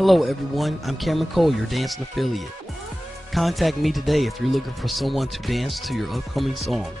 Hello everyone, I'm Cameron Cole, your dancing affiliate. Contact me today if you're looking for someone to dance to your upcoming song.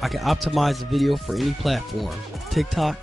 I can optimize the video for any platform TikTok,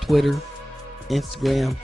Twitter, Instagram,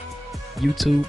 YouTube,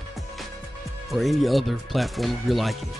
or any other platform of your liking.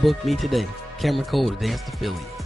Book me today, Cameron Cole, the dance affiliate.